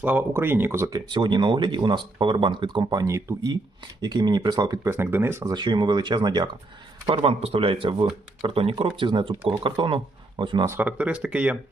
Слава Україні, козаки! Сьогодні на огляді у нас павербанк від компанії 2E, який мені прислав підписник Денис, за що йому величезна дяка. Павербанк поставляється в картонній коробці з нецупкого картону. Ось у нас характеристики є.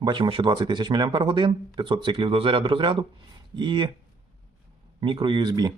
Бачимо, що 20 тисяч мАч, 500 циклів до заряду розряду і мікро-USB.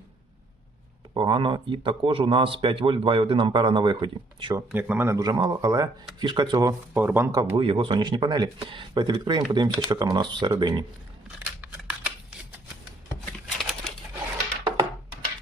Погано. І також у нас 5 вольт 2,1 ампера на виході, що, як на мене, дуже мало, але фішка цього павербанка в його сонячній панелі. Давайте відкриємо, подивимося, що там у нас всередині.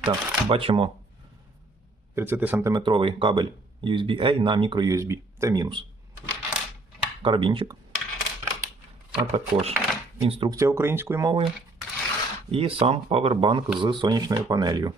Так, бачимо 30-сантиметровий кабель USB-A на microUSB. Це мінус. Карабінчик. А також інструкція українською мовою. І сам павербанк з сонячною панелью.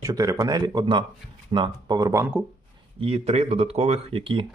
Чотири панелі, одна на павербанку і три додаткових, які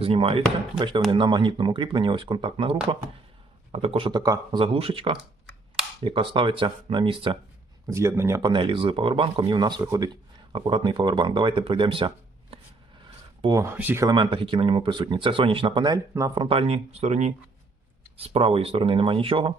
знімаються. Бачите, вони на магнітному кріпленні, ось контактна група. А також така заглушечка, яка ставиться на місце з'єднання панелі з павербанком, і у нас виходить акуратний павербанк. Давайте пройдемося по всіх елементах, які на ньому присутні. Це сонячна панель на фронтальній стороні. З правої сторони немає нічого.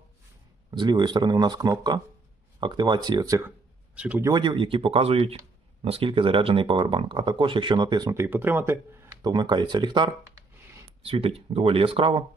З лівої сторони у нас кнопка активації цих світлодіодів, які показують, наскільки заряджений павербанк. А також, якщо натиснути і потримати, то вмикається ліхтар, світить доволі яскраво.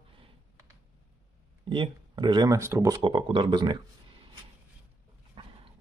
І режими стробоскопа, куди ж без них.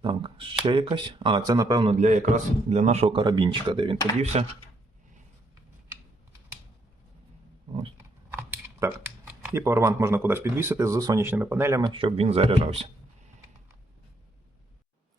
Так, ще якась. А, це, напевно, для якраз для нашого карабінчика, де він подівся. Ось. Так. І павербанк можна кудись підвісити з сонячними панелями, щоб він заряджався.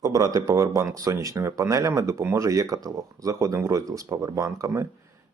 Обрати павербанк з сонячними панелями допоможе є каталог. Заходимо в розділ з павербанками,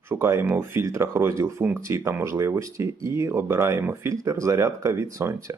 шукаємо в фільтрах розділ функції та можливості і обираємо фільтр зарядка від сонця.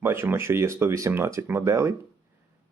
Бачимо, що є 118 моделей.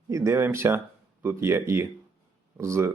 І дивимося, тут є і з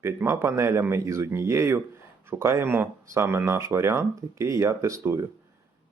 п'ятьма панелями, і з однією. Шукаємо саме наш варіант, який я тестую.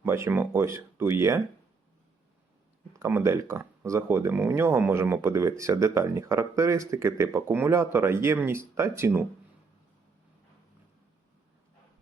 Бачимо, ось тут є така моделька. Заходимо у нього, можемо подивитися детальні характеристики, тип акумулятора, ємність та ціну.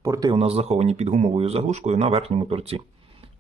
Порти у нас заховані під гумовою заглушкою на верхньому торці.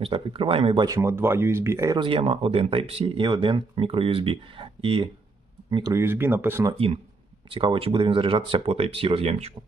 Ось так відкриваємо і бачимо два USB-A роз'єма, один Type-C і один microUSB. І microUSB написано IN. Цікаво, чи буде він заряджатися по Type-C роз'ємчику.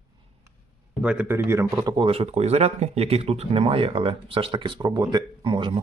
Давайте перевіримо протоколи швидкої зарядки, яких тут немає, але все ж таки спробувати можемо.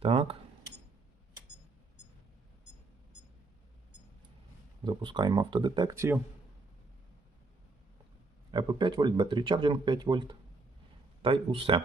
Так. Запускаємо автодетекцію. Apple 5 вольт, Battery Charging 5 вольт. Та й усе.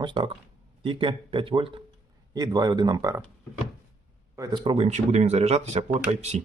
Ось так. Тільки 5 вольт і 2,1 ампера. Давайте спробуємо, чи буде він заряджатися по Type-C.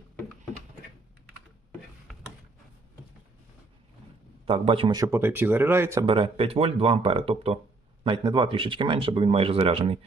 Так, бачимо, що по Type-C заряджається, бере 5 вольт 2 ампери. Тобто навіть не 2, трішечки менше, бо він майже заряджений.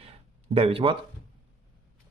9 Вт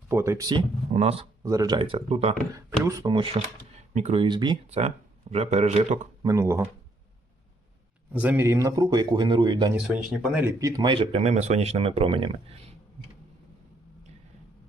по Type-C у нас заряджається. Тут плюс, тому що microUSB це вже пережиток минулого. Замірюємо напругу, яку генерують дані сонячні панелі під майже прямими сонячними променями.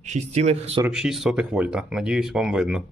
6,46 вольта. Надіюсь, вам видно.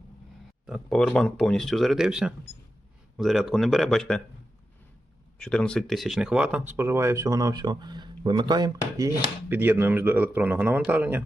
Так, Powerbank повністю зарядився. Зарядку не бере, бачите, 14 тисячних Вт споживає всього-навсього. Вимикаємо і під'єднуємось до електронного навантаження.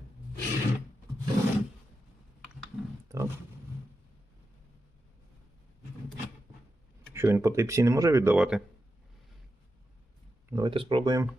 Так. Що він по Type-C не може віддавати? Давайте спробуємо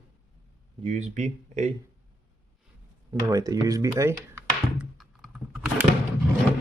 USB-A. Давайте USB-A.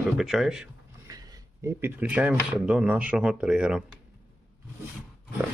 Вибачаюсь. І підключаємося до нашого тригера. Так.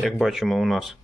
Як бачимо, у нас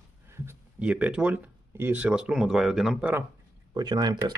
є 5 вольт і сила струму 2,1 ампера. Починаємо тест.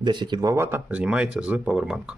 10,2 Вт знімається з павербанка.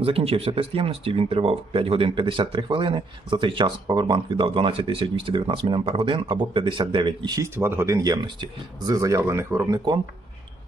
Закінчився тест ємності, він тривав 5 годин 53 хвилини. За цей час павербанк віддав 12219 мАч або 59,6 Вт годин ємності. З заявлених виробником,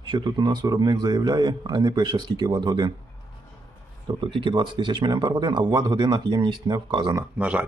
що тут у нас виробник заявляє, а не пише скільки Вт годин. Тобто тільки 20 тисяч мАч, а в Вт годинах ємність не вказана, на жаль.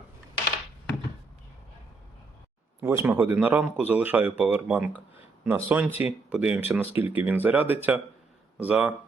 Восьма година ранку залишаю павербанк на сонці. Подивимося, наскільки він зарядиться за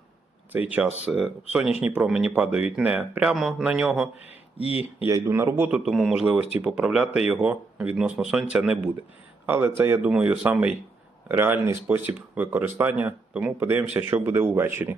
цей час. Е, Сонячні промені падають не прямо на нього, І я йду на роботу, тому можливості поправляти його відносно сонця не буде. Але це, я думаю, самий реальний спосіб використання, тому подивимося, що буде увечері.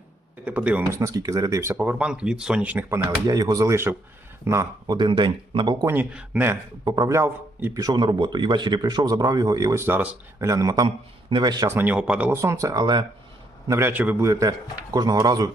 Подивимось, наскільки зарядився павербанк від сонячних панелей. Я його залишив на один день на балконі, не поправляв і пішов на роботу. І ввечері прийшов, забрав його, і ось зараз глянемо. Там не весь час на нього падало сонце, але навряд чи ви будете кожного разу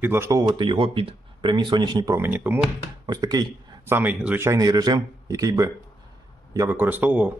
підлаштовувати його під прямі сонячні промені. Тому ось такий самий звичайний режим, який би я використовував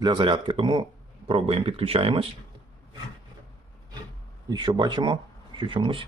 для зарядки. Тому пробуємо, підключаємось. І що бачимо, що чомусь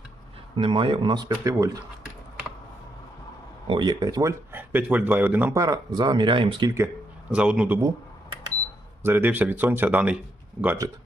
немає у нас 5 вольт. О, є 5 вольт. 5 вольт 2,1 ампера. Заміряємо, скільки за одну добу зарядився від сонця даний гаджет.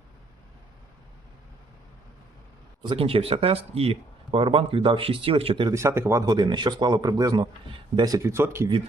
Закінчився тест і Powerbank віддав 6,4 Вт години, що склало приблизно 10% від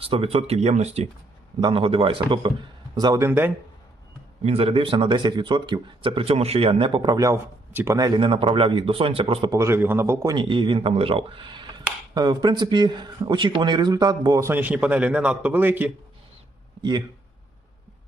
100% ємності даного девайса. Тобто за один день він зарядився на 10%. Це при цьому, що я не поправляв ці панелі, не направляв їх до сонця, просто положив його на балконі і він там лежав. Е, В принципі, очікуваний результат, бо сонячні панелі не надто великі і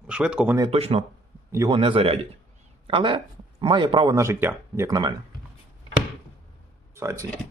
швидко вони точно його не зарядять. Але має право на життя, як на мене.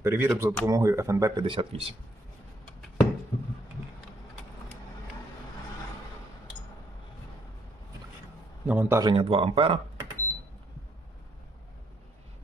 Перевіримо за допомогою FNB 58. Навантаження 2 ампера.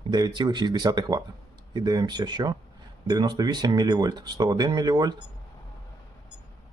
9,6 Вт. І дивимося, що 98 мВ, 101 мВ.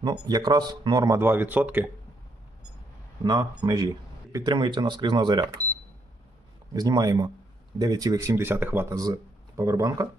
Ну, якраз норма 2% на межі. Підтримується наскрізна зарядка. Знімаємо 9,7 Вт з павербанка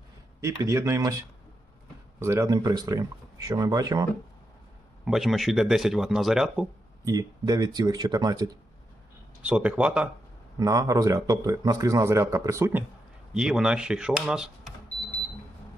і під'єднуємось зарядним пристроєм. Що ми бачимо? Бачимо, що йде 10 Вт на зарядку і 9,14 Вт на розряд. Тобто наскрізна зарядка присутня, і вона ще й що у нас?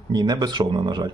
Ні, не безшовна, на жаль.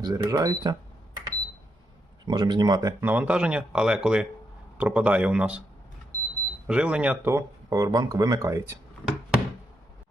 Заряджається. Можемо знімати навантаження, але коли пропадає у нас живлення, то павербанк вимикається.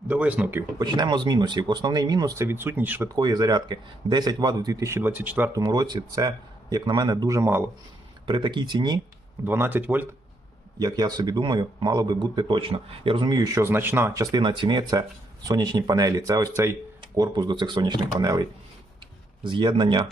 До висновків. Почнемо з мінусів. Основний мінус це відсутність швидкої зарядки. 10 Вт у 2024 році це, як на мене, дуже мало. При такій ціні 12 вольт, як я собі думаю, мало би бути точно. Я розумію, що значна частина ціни це сонячні панелі, це ось цей корпус до цих сонячних панелей. З'єднання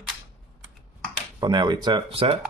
панелей. Це все,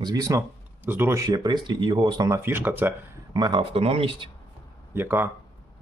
звісно, здорожчує пристрій, і його основна фішка це мегаавтономність, яка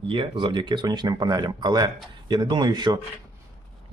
є завдяки сонячним панелям. Але я не думаю, що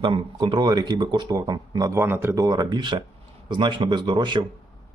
там контролер, який би коштував там, на 2-3 долара більше, значно би здорожчав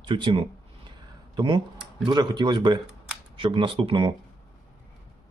цю ціну. Тому дуже хотілося б, щоб в наступному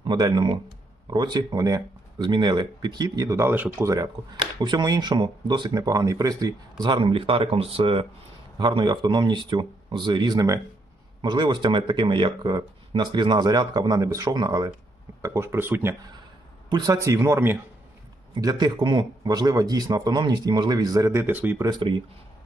модельному році вони змінили підхід і додали швидку зарядку. У всьому іншому досить непоганий пристрій з гарним ліхтариком, з гарною автономністю, з різними можливостями, такими як е, наскрізна зарядка, вона не безшовна, але також присутня. Пульсації в нормі. Для тих, кому важлива дійсно автономність і можливість зарядити свої пристрої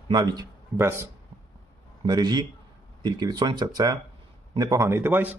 навіть без мережі, тільки від сонця, це непоганий девайс.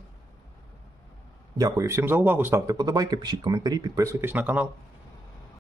Дякую всім за увагу. Ставте подобайки, пишіть коментарі, підписуйтесь на канал.